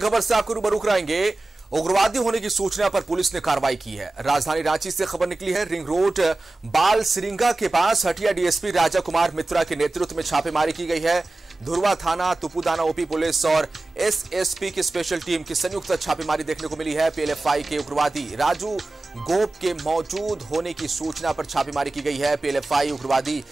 खबर से आपको रूबरू कराएँगे। उग्रवादी होने की सूचना पर पुलिस ने कार्रवाई की है। राजधानी रांची से खबर निकली है, रिंग रोड, बाल सिरिंगा के पास हटिया डीएसपी राजा कुमार मित्रा के नेतृत्व में छापेमारी की गई है। धुरवा थाना तुपुदाना ओपी पुलिस और एसएसपी की स्पेशल टीम की संयुक्त छापेमारी देखने को मिली है। पीएलएफआई के उग्रवादी राजू गोप के मौजूद होने की सूचना पर छापेमारी की गई है। पीएलएफआई उग्रवादी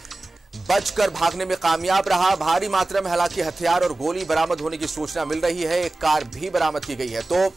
बचकर भागने में कामयाब रहा। भारी मात्रा में हालाँकि हथियार और गोली बरामद होने की सूचना मिल रही है। एक कार भी बरामद की गई है। तो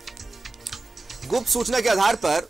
गुप्त सूचना के आधार पर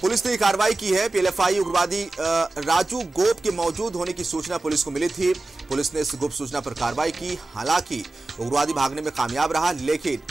पुलिस ने कार्रवाई की है। पीएलएफआई उग्रवादी राजू गोप के मौजूद होने की सूचना पुलिस को मिली थी। पुलिस ने इस गुप्त सूचना पर कार्रवाई की। हालाँकि उग्रवादी भागने में कामयाब रहा, लेकिन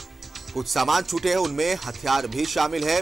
कुछ सामान छूटे हैं। उनमें हथियार भी शामिल है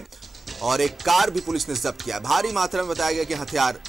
और एक कार भी पुलिस ने जब्त किया। भारी मात्रा में बताया गया कि हथियार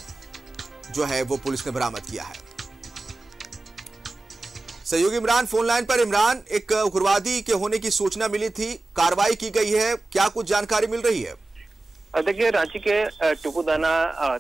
जो है वो पुलिस ने बरामद किया है। सहयोगी इमरान फ़ोन लाइन पर इमरान, एक उग्रवादी के होने की सूचना मिली थी। कार्रवाई की गई है। क्या कुछ जानकारी मिल रही है? देखिए, रांची के टुकुदाना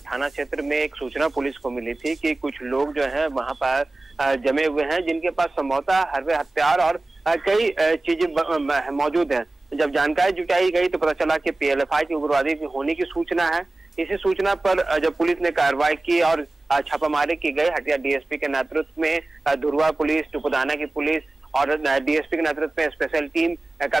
थाना क्षेत्र में एक सूचना पुलिस को मिली थी कि कुछ लोग जो हैं, वहाँ पर जमे हुए हैं, जिनके पास संभवतः हरवे हथियार और कई चीज़ें मौजूद हैं। जब जानकारी जुटाई गई तो पता चला कि पीएलएफआई के उग्रवादी होने की सूचना है। इसी सूचना पर जब पुलिस ने कार्रवाई की और छापामारी की गई। हटिया डीएसपी के नेतृत्व में धुरवा पुलिस, टुकुदाना की पुलिस और डीएसपी के नेतृत्व में स्पेशल टीम का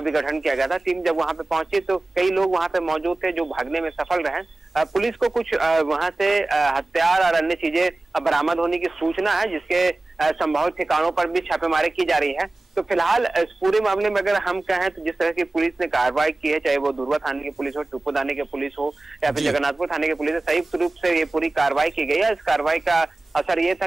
भी गठन किया गया था। टीम जब वहाँ पे पहुँची तो कई लोग वहाँ पे मौजूद थे जो भागने में सफल रहे। पुलिस को कुछ वहाँ से हथियार और अन्य चीज़ें बरामद होने की सूचना है, जिसके संभावित ठिकानों पर भी छापेमारी की जा रही है। तो फ़िलहाल इस पूरे मामले में अगर हम कहें तो जिस तरह की पुलिस ने कार्रवाई की है चाहे वो दुर्गा थाने की पुलिस हो टुपो थाने की पुलिस हो या फिर जगन्नाथपुर थाने की पुलिस संयुक्त रूप से ये पूरी कार्रवाई की गई है। इस कार्रवाई का असर ये था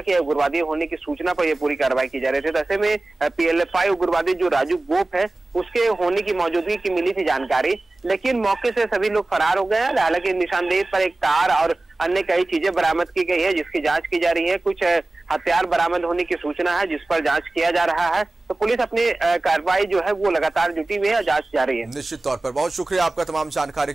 कि उग्रवादी होने की सूचना पर यह पूरी कार्रवाई की जा रही थी। तो ऐसे में पीएलएफआई उग्रवादी जो राजू गोप है उसके होने की मौजूदगी की मिली थी जानकारी लेकिन मौके से सभी लोग फरार हो गए हैं। हालाँकि निशानदेही पर एक कार और अन्य कई चीज़ें बरामद की गई है जिसकी जाँच की जा रही है। कुछ हथियार बरामद होने की सूचना है जिस पर जाँच किया जा रहा है। तो पुलिस अपनी कार्रवाई जो है वो लगातार जुटी हुई है जाँच जारी है। निश्चित तौर पर। बहुत शुक्रिया आपका तमाम जानकारी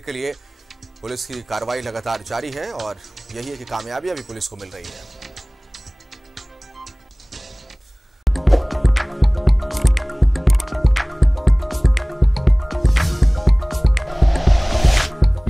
के लिए। पुलिस की कार्रवाई लगातार जारी है और यही है कि कामयाबी अभी पुलिस को मिल रही है।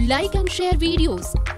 Like and share videos,